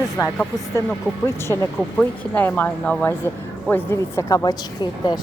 не знаю, капустину купити чи не купити, не маю на увазі. Ось дивіться, кабачки теж.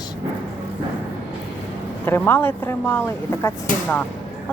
Тримали, тримали, і така ціна.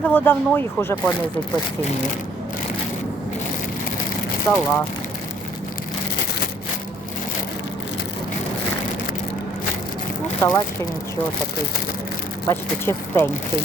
Було давно їх уже понизити по ціні. Салат. Ну, салат ще нічого такий. Бачите, чистенький,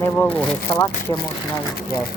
не вологий. Салат ще можна взяти.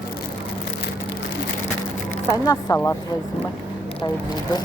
Це на салат візьме, та й буде.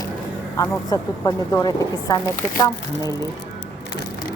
А ну це тут помідори такі самі, як і там гнилі.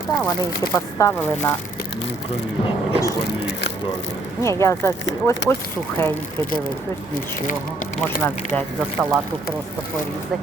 Так, вони їх і поставили на. Ну, конечно, что они их ставят. Ні, я за ці- ось ось сухенькі, дивись, ось нічого. Можна взяти до салату просто порізати.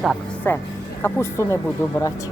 Так, все. Капусту не буду брати.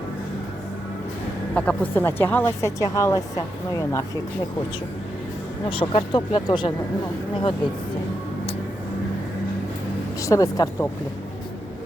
Та капустина тягалася, тягалася, ну і нафіг, не хочу. Ну що, картопля теж ну, не годиться. Пішли без картоплі.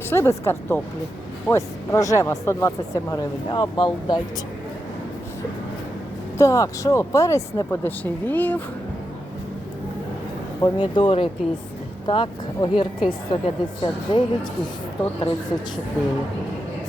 Пішли без картоплі. Ось рожева 127 гривень. Обалдеть. Так, що, перець не подешевів. Помідори 50. Так, огірки 159 і 134.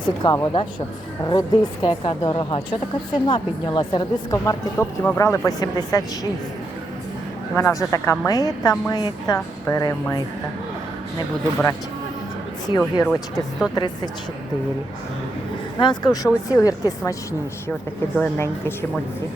Цікаво, да, що редиска яка дорога. Чого така ціна піднялася? Редиска в маркет Опті ми брали по 76. І вона вже така мита, мита, перемита. Не буду брати. Ці огірочки 134. Ну, я вам скажу, що оці огірки смачніші, отакі длинненькі, ніж оці.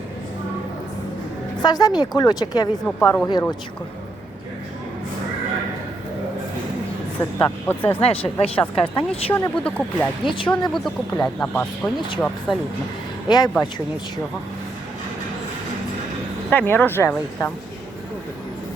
Саш, дай мені кульочок, я візьму пару огірочку. Це так. Оце, знаєш, весь час кажеш, та нічого не буду купляти, нічого не буду купляти на Пасху, нічого абсолютно. Я й бачу нічого. Там є рожевий там.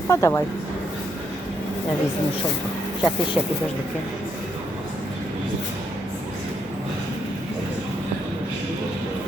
А давай. Я візьму, що. Зараз іще підожди.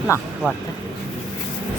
На, хватить.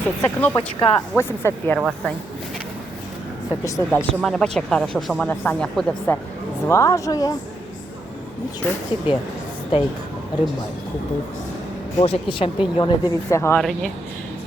Все, це кнопочка 81 Сань. Все, пішли далі. У мене бачиш, як хорошо, що в мене Саня ходить, все зважує. Нічого собі. Стейк рибай купив. Боже, які шампіньйони, дивіться, гарні.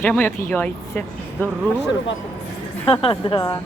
Прямо як яйця. Здорові. да.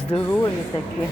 Здорові такі.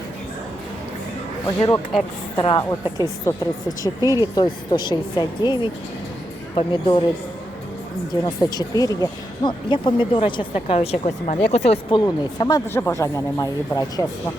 Огірок екстра, отакий 134, той 169, помідори 94 є. Ну, я помідора, чесно кажучи, якось в мене. Як оце ось полуниця. У мене вже бажання немає брати, чесно.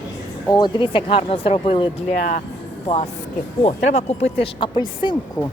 О, дивіться, як гарно зробили для Паски. О, треба купити ж апельсинку,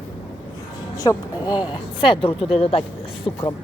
щоб е, цедру туди додати з цукром.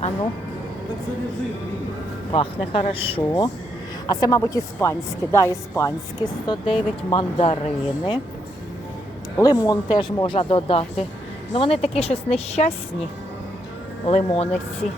А ну. Пахне хорошо. А це, мабуть, іспанські, да, іспанські 109, мандарини. Лимон теж можна додати. Ну вони такі щось нещасні, лимони ці.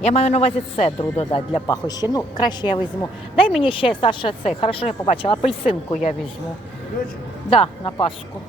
Я маю на увазі цедру додати для пахощі. Ну, краще я візьму. Дай мені ще, Саша, це. Хорошо, я побачила. Апельсинку я візьму. Да, на Пасху.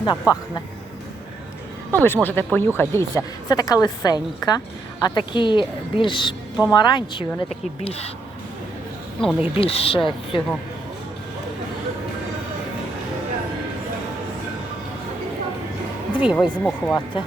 Да, пахне. Ну, ви ж можете понюхати, дивіться, це така лисенька, а такі більш помаранчеві, вони такі більш, ну, у них більше цього. Дві візьму хвати.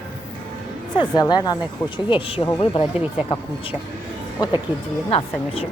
Це зелена не хочу. Є з чого вибрати, дивіться, яка куча. Отакі дві. На, Санючик.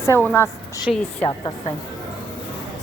Це у нас 60 Сань.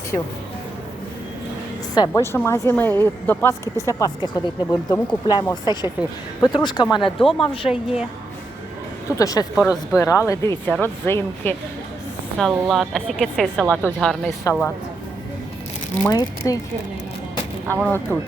Все. Все, більше в магазини до Пасхи, після Пасхи ходити не будемо, тому купуємо все, що тут. Петрушка в мене вдома вже є. Тут ось щось порозбирали. Дивіться, родзинки, салат. А скільки цей салат, ось гарний салат. Митий. А воно тут.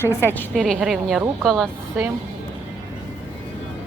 64 гривні рукола з цим.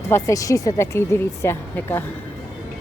26 такий, дивіться, яка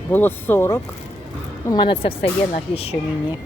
було 40. У мене це все є, навіщо мені.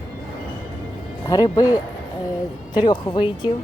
Гриби е, трьох видів: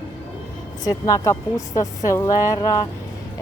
цвітна капуста, селера,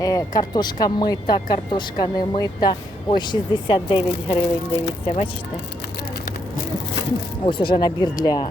е, картошка мита, картошка не мита. Ось 69 гривень, дивіться, бачите? Ось уже набір для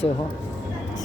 цього.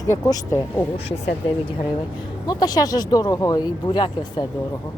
Скільки коштує? Ого, 69 гривень. Ну, та же ж дорого, і буряк, і все дорого.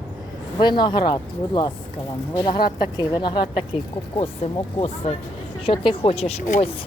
Виноград, будь ласка вам. Виноград такий, виноград такий, кокоси, мокоси. Що ти хочеш? Ось.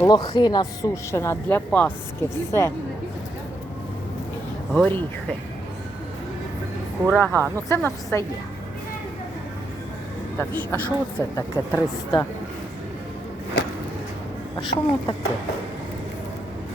Лохина сушена для паски, все. Горіхи. Курага. Ну це в нас все є. Так, а що це таке 300? А що воно таке?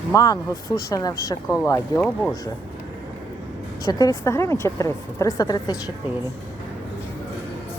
Манго сушене в шоколаді, о Боже. 400 гривень чи 300? 334.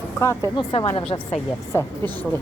Цукати. Ну, це в мене вже все є. Все, пішли.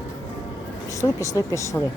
Пішли, пішли, пішли.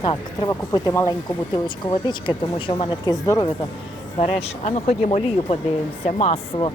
Так, треба купити маленьку бутилочку водички, тому що в мене таке здоров'я, то береш. А ну ходімо, олію подивимося, масло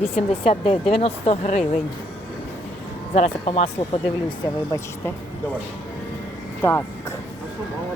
89, 90 гривень. Зараз я по маслу подивлюся, вибачте. Давай. Так.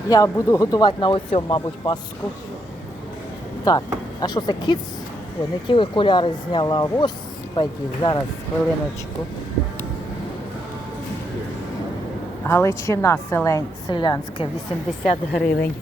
Я буду готувати на оцьому, мабуть, паску. Так, а що це кіц? Ой, не ті окуляри зняла. Господі, зараз хвилиночку. Галичина селен, селянське 80 гривень.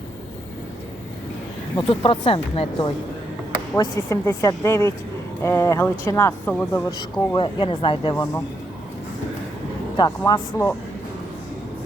Ну тут процент не той. Ось 89 е, Галичина солодовершкове, я не знаю, де воно. Так, масло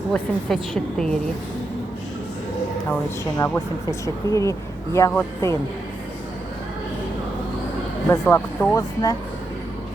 84. Галичина 84. Яготин. Безлактозне.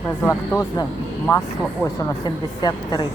Безлактозне масло. Ось воно 73.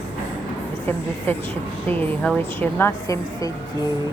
84. Галичина 79.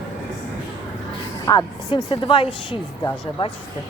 А, 72,6 даже, бачите?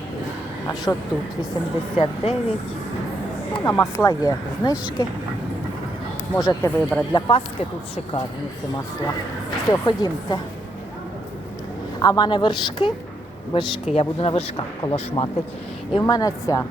А що тут? 89. Ну, на масла є знижки. Можете вибрати. Для паски тут шикарні ці масла. Все, ходімте. А в мене вершки, вершки, я буду на вершках колошматить. І в мене ця,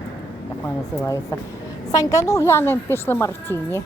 як вона називається. Санька, ну глянемо, пішли Мартіні.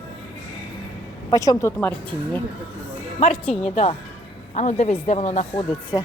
По чому тут Мартіні? Мартіні, так. Да. А ну дивись, де воно знаходиться.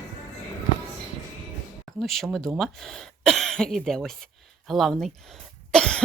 Ну що, ми вдома. Іде ось главний.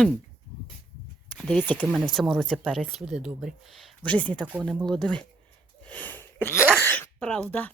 Дивіться, який в мене в цьому році перець, люди добрі. В житті такого не було, диви. Правда.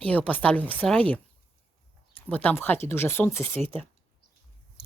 Я його поставлю в сараї, бо там в хаті дуже сонце світить.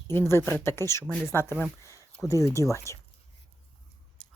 І він випре такий, що ми не знатимемо, куди його дівати.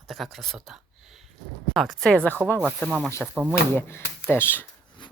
Отака красота. Так, це я заховала, це мама зараз помиє теж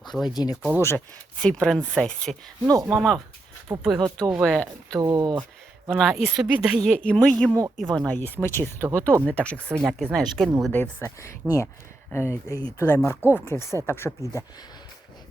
в холодильник положить цій принцесі. Ну, мама пупи готове, то вона і собі дає, і ми їмо, і вона їсть. Ми чисто готові, не так, що свиняки, знаєш, кинули да і все. Ні, е, туди морковки, все так, що піде.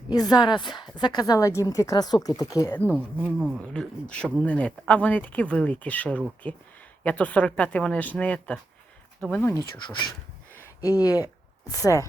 І зараз заказала дімки красоки такі, ну, ну, щоб не не. А вони такі великі, широкі. Я то 45-й вони ж не це. Думаю, ну нічого що ж. І це,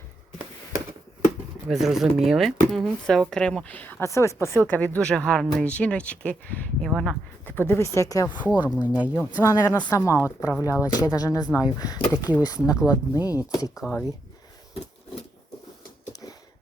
ви зрозуміли, угу, це окремо. А це ось посилка від дуже гарної жіночки. І вона, ти подивися, яке оформлення. Це вона, мабуть, сама відправляла, чи я навіть не знаю. Такі ось накладні, цікаві.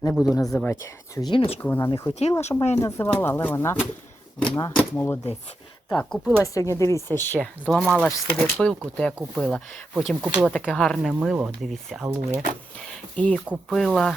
Не буду називати цю жіночку, вона не хотіла, щоб я її називала, але вона, вона молодець. Так, купила сьогодні, дивіться ще, зламала ж собі пилку, то я купила. Потім купила таке гарне мило, дивіться, алоє. І купила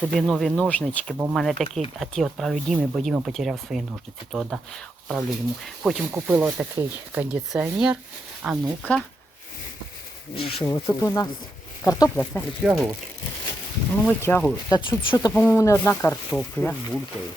собі нові ножнички, бо в мене такі, а ті відправлю Дімі, бо Діма потеряв свої ножниці, то да, відправлю йому. Потім купила отакий кондиціонер. А ну-ка. Що тут у нас? Картопля це? Ну, витягую. Та тут що-то, по-моєму, не одна картопля. Булькою.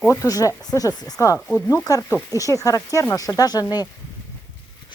От уже, слышиш, сказала, одну картоплю. І ще й характерно, що навіть не.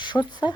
Що це?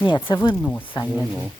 Ні, це вино, Саня. Вино.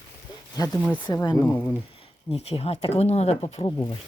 Я думаю, це вино. Вино, вино. Ніфіга, так воно треба попробувати.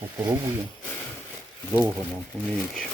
Попробуємо. Довго нам уміючи.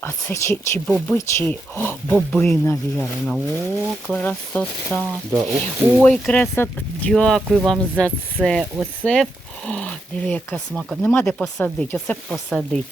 А це чи, чи боби, чи О, боби, навірно. О, красота. Да. Ой, красота. Дякую вам за це. Оце. О, диви, яка смака. Нема де посадити. Оце посадить.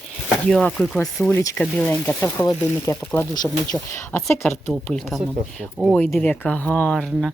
Дякую, квасулечка біленька. Це в холодильник я покладу, щоб нічого. А це картопелька. А це картопля. Ой, диви, яка гарна.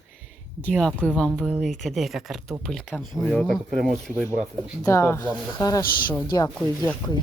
Дякую вам велике. Де яка картопелька. Я Мгм. отак прямо сюди брати. Да, хорошо, дякую, дякую.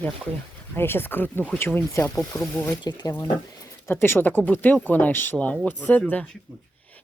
Дякую. А я зараз крутну хочу винця попробувати, яке воно. Та ти що, таку бутилку знайшла? Оце да.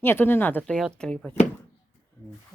Ні, то не треба, то я відкрию потім.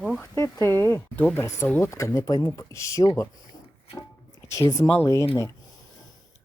Ух ти ти. Добре, солодка, не пойму з чого. Чи з малини.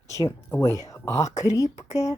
Чи. Ой, а кріпке.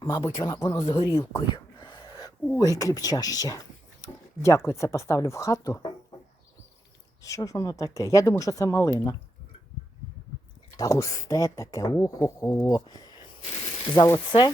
Мабуть, воно, воно з горілкою. Ой, кріпчаще. Дякую, це поставлю в хату. Що ж воно таке? Я думаю, що це малина. Та густе таке, ухо-хо. За оце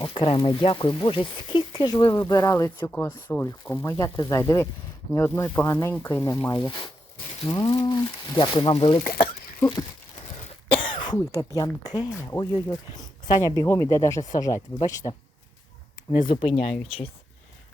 окреме дякую. Боже, скільки ж ви вибирали цю квасольку? Моя ти зай, диви, ні одної поганенької немає. Дякую вам велике. Фу, яке п'янке. Ой-ой-ой. Саня бігом іде навіть сажати. Ви бачите? Не зупиняючись.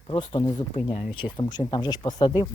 Просто не зупиняючись, тому що він там вже ж посадив.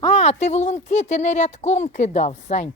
А, ти в лунки, ти не рядком кидав, Сань.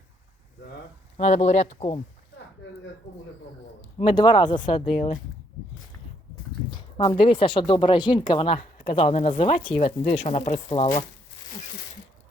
Треба було рядком. Ми два рази садили. Мам, дивися, що добра жінка, вона казала не називати її, дивись, що вона прислала.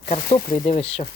Картоплю і дивись, що.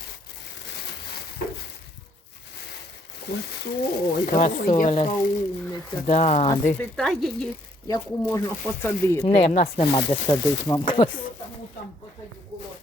Квасоля, Квасоля. яка умниця. Да, А ди... спитай її, яку можна посадити. Не, в нас нема де садити, мам. квас. Тому там посадю коло.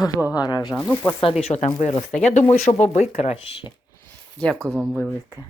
Коло гаража. Ну, посади, що там виросте. Я думаю, що боби краще. Дякую вам велике.